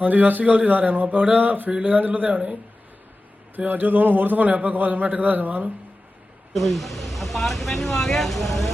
ਹਾਂਜੀ ਸਤਿ ਸ਼੍ਰੀ ਅਕਾਲ ਜੀ ਸਾਰਿਆਂ ਨੂੰ। ਆਪਾਂ ਜਿਹੜਾ ਫੀਲਡਗੰਜ ਲੁਧਿਆਣੇ ਤੇ ਅੱਜ ਤੁਹਾਨੂੰ ਹੋਰ ਦਿਖਾਉਣੇ ਆਪਾਂ ਕਾਸਮੈਟਿਕ ਦਾ ਸਮਾਨ। ਤੇ ਬਈ ਆ ਪਾਰਕ ਮੈਨੂ ਆ ਗਿਆ।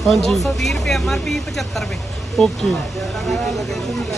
ਹਾਂਜੀ। 220 ਰੁਪਏ ਐਮਆਰਪੀ 75 ਰੁਪਏ। ਓਕੇ।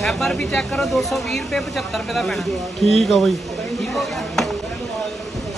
ਐਮਆਰਪੀ ਚੈੱਕ ਕਰੋ 220 ਰੁਪਏ 75 ਰੁਪਏ ਦਾ ਪੈਣਾ। ਠੀਕ ਆ ਬਈ। ਠੀਕ ਹੋ ਗਿਆ?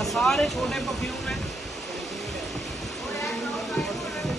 ਆ ਸਾਰੇ ਛੋਟੇ ਪਰਫਿਊਮ ਹੈ।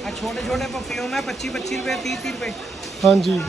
ਆ ਛੋਟੇ ਛੋਟੇ ਪਰਫਿਊਮ ਹੈ 25 25 ਰੁਪਏ 30 30 ਰੁਪਏ। ਹਾਂਜੀ।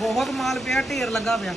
ਬਹੁਤ ਮਾਲ ਪਿਆ ਢੇਰ ਲੱਗਾ ਪਿਆ।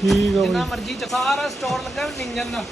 ਠੀਕ ਆ ਜਿੰਨਾ ਬਈ। ਮਰਜ਼ੀ ਚ- ਸਾਰਾ ਸਟੋਰ ਲੱਗਾ ਨਿੰਜਨ ਦਾ।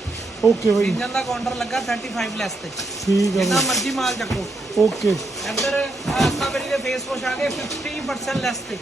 ਓਕੇ ਬਈ। ਨਿੰਜਨ ਦਾ ਕਾਊਂਟਰ ਲੱਗਾ 35 ਲੈਸ ਤੇ। ਠੀਕ ਆ ਜਿੰਨਾ ਮਰਜ਼ੀ ਮਾਲ ਚੱਕੋ। ਬਈ ਓਕੇ ਇੱਧਰ ਆਸਟਾਬੇਰੀ ਦੇ ਫੇਸ ਵਾਸ਼ ਆ ਗਏ 50% ਲੈਸ ਤੇ।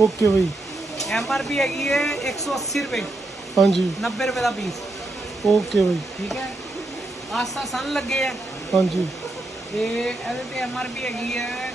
ਓਕੇ ਬਈ। ਐਮਆਰਪੀ ਹੈਗੀ ਹੈ 180 ਰੁਪਏ। ਹਾਂਜੀ। 90 ਰੁਪਏ ਦਾ ਪੀਸ ਓਕੇ ਬਈ। ਠੀਕ ਹੈ। ਆਸਤਾ ਸਨ ਲੱਗੇ ਆ। ਹਾਂਜੀ। ਤੇ ਇਹਦੇ ਤੇ ਐਮਆਰਪੀ ਹੈਗੀ ਹੈ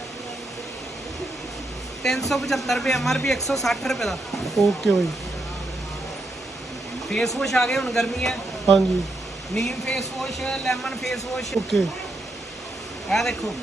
375 ਰੁਪਏ। ਐਮਆਰਪੀ 160 ਰੁਪਏ ਦਾ। ਓਕੇ ਬਈ। ਫੇਸ ਵਾਸ਼ ਆ ਗਏ ਹੁਣ ਗਰਮੀ ਹੈ। ਹਾਂਜੀ। Neem face wash lemon face wash okay ਇਹ ਦੇਖੋ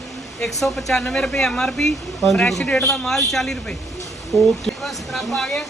195 ਰੁਪਏ ਐਮਆਰਪੀ ਹਾਂਜੀ ਫਰੈਸ਼ ਬਰੋ। ਡੇਟ ਦਾ ਮਾਲ 40 ਰੁਪਏ। ਓਕੇ ਬਸ ਸਕਰਬ ਆ ਗਿਆ।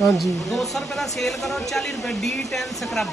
ਹਾਂਜੀ। 200 ਰੁਪਏ ਦਾ ਸੇਲ ਕਰੋ 40 ਰੁਪਏ D10 ਸਕਰਬ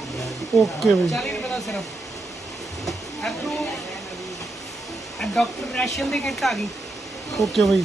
ਓਕੇ ਬਈ। 40 ਰੁਪਏ ਦਾ ਸਿਰਫ। ਇਹ ਡਾਕਟਰ ਰੈਸ਼ਲ ਦੀ ਕਿੱਟ ਆ ਗਈ। ਓਕੇ ਬਈ।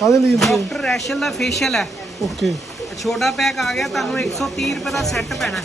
ਕਾਹਦੇ ਲਈ ਡਾਕਟਰ ਰੈਸ਼ਲ ਦਾ ਫੇਸ਼ੀਅਲ ਹੈ। ਓਕੇ ਛੋਟਾ ਪੈਕ ਆ ਗਿਆ ਤੁਹਾਨੂੰ 130 ਰੁਪਏ ਦਾ ਸੈੱਟ ਪੈਣਾ।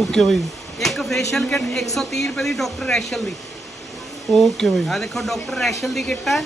ਓਕੇ ਬਈ। ਇੱਕ ਫੇਸ਼ੀਅਲ ਕਿੱਟ 130 ਰੁਪਏ ਦੀ ਡਾਕਟਰ ਰੈਸ਼ਲ ਦੀ। ਓਕੇ ਬਈ। ਆ ਦੇਖੋ ਡਾਕਟਰ ਰੈਸ਼ਲ ਦੀ ਕਿੱਟ ਹੈ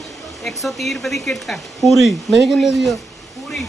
130 ਰੁਪਏ ਦੀ ਕਿੱਟ ਹੈ। ਪੂਰੀ? ਨਹੀਂ ਕਿੰਨੇ ਦੀ ਆ? ਪੂਰੀ।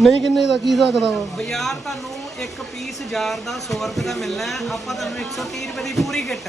ਨਹੀਂ ਕਿੰਨੇ ਦਾ? ਕੀ ਸਕਦਾ ਵਾ ਬਾਜ਼ਾਰ ਤੁਹਾਨੂੰ ਇੱਕ ਪੀਸ ਹਜ਼ਾਰ ਦਾ 100 ਰੁਪਏ ਦਾ ਮਿਲਣਾ ਹੈ। ਆਪਾਂ ਤੁਹਾਨੂੰ 130 ਰੁਪਏ ਦੀ ਪੂਰੀ ਕਿੱਟ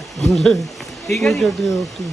ਠੀਕ ਹੈ ਜੀ? ਓਕੇ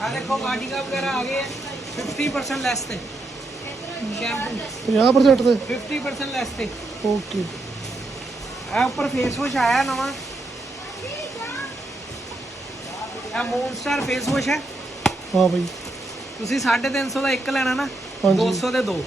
ਆ ਦੇਖੋ ਵਾਟਿਕਾ ਵਗੈਰਾ ਆ ਗਏ ਹੈ। 50% ਲੈਸ ਤੇ। ਸ਼ੈਂਪੂ 50% ਤੇ? 50% ਲੈਸ ਤੇ। ਓਕੇ ਆ ਉੱਪਰ ਫੇਸ ਵਾਸ਼ ਆਇਆ ਨਵਾਂ। ਇਹ ਮੂਨ ਸਟਾਰ ਫੇਸ ਵਾਸ਼ ਹੈ। ਹਾਂ ਬਈ। ਤੁਸੀਂ 350 ਦਾ ਇੱਕ ਲੈਣਾ ਨਾ ਹਾਂਜੀ। 200 ਦੇ ਦੋ।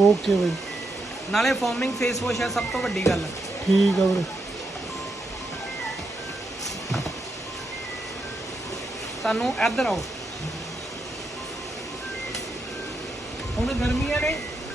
ਓਕੇ ਬਈ। ਨਾਲੇ ਫੋਮਿੰਗ ਫੇਸ ਵਾਸ਼ ਹੈ ਸਭ ਤੋਂ ਵੱਡੀ ਗੱਲ। ਠੀਕ ਆ ਵੀਰੇ। ਤੁਹਾਨੂੰ ਇੱਧਰ ਆਓ। ਹੁਣ ਗਰਮੀਆਂ ਨੇ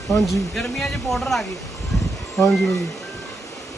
ਹਾਂਜੀ। ਗਰਮੀਆਂ 'ਚ ਪਾਊਡਰ ਆ ਗਏ ਹਾਂਜੀ ਬਈ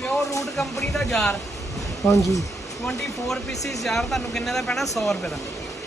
ਪਿਓਰ ਰੂਟ ਕੰਪਨੀ ਦਾ ਜਾਰ ਹਾਂਜੀ। 24 ਪੀਸਿਸ ਜਾਰ ਤੁਹਾਨੂੰ ਕਿੰਨੇ ਦਾ ਪੈਣਾ? 100 ਰੁਪਏ ਦਾ।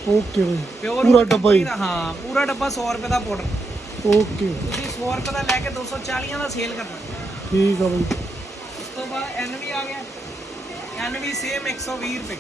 ਓਕੇ ਬਈ। ਪਿਓਰ ਪੂਰਾ ਡੱਬਾ ਹੀ। ਹਾਂ ਪੂਰਾ ਡੱਬਾ 100 ਰੁਪਏ ਦਾ ਪਾਊਡਰ ਓਕੇ ਤੁਸੀਂ 100 ਰੁਪਏ ਦਾ ਲੈ ਕੇ 240 ਦਾ ਸੇਲ ਕਰਨਾ। ਠੀਕ ਆ ਬਈ। ਉਸ ਤੋਂ ਬਾਅਦ ਐਨਵੀ ਆ ਗਿਆ। ਐਨਵੀ ਸੇਮ 120 ਰੁਪਏ।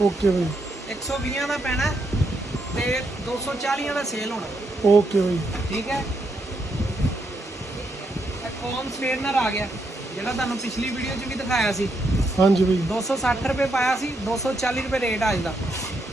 ਓਕੇ ਬਈ। 120 ਦਾ ਪੈਣਾ। ਤੇ 240 ਦਾ ਸੇਲ ਹੋਣਾ। ਓਕੇ ਬਈ ਠੀਕ ਹੈ ਕੌਮ ਸਟ੍ਰੇਟਨਰ ਆ ਗਿਆ ਜਿਹੜਾ ਤੁਹਾਨੂੰ ਪਿਛਲੀ ਵੀਡੀਓ 'ਚ ਵੀ ਦਿਖਾਇਆ ਸੀ ਹਾਂਜੀ ਬਈ 260 ਰੁਪਏ ਪਾਇਆ ਸੀ 240 ਰੁਪਏ ਰੇਟ ਆ ਅੱਜ ਦਾ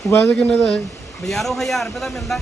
ਵੈਸੇ ਕਿੰਨੇ ਦਾ ਇਹ ਬਾਜ਼ਾਰੋਂ 1000 ਰੁਪਏ ਦਾ ਮਿਲਦਾ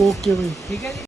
ਓਕੇ ਬਈ ਠੀਕ ਹੈ ਜੀ